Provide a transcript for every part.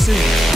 see.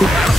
Wow.